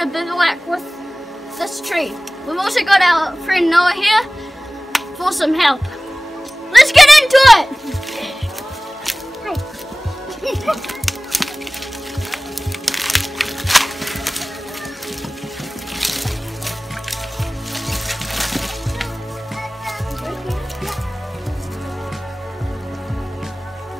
a bivouac with this tree. We've also got our friend Noah here for some help. Let's get into it!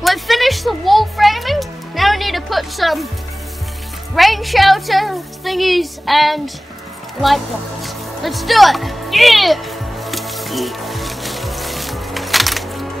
We've finished the wall framing. Now we need to put some rain shelter thingies and light bulbs. Let's do it. Yeah.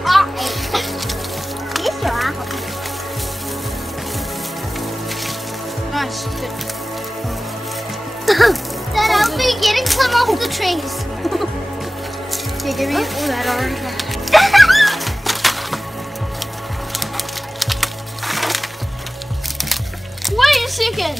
Ah. Nice. Dad, I'll be getting some off the trees. Okay, give me all that orange. Wait a second.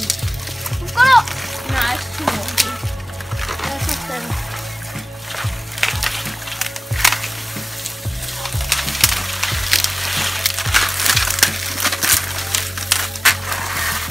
We've got. Nah, it's too long.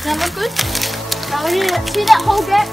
That look good? Now we need to see that whole gap.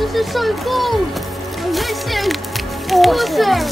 This is so cool! This is awesome!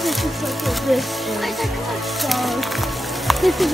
This is so cool. This is so. This is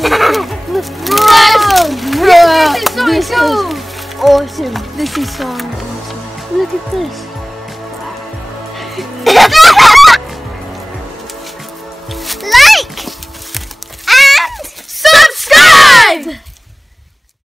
Bro, This is so cool! awesome. This is so awesome. Look at this.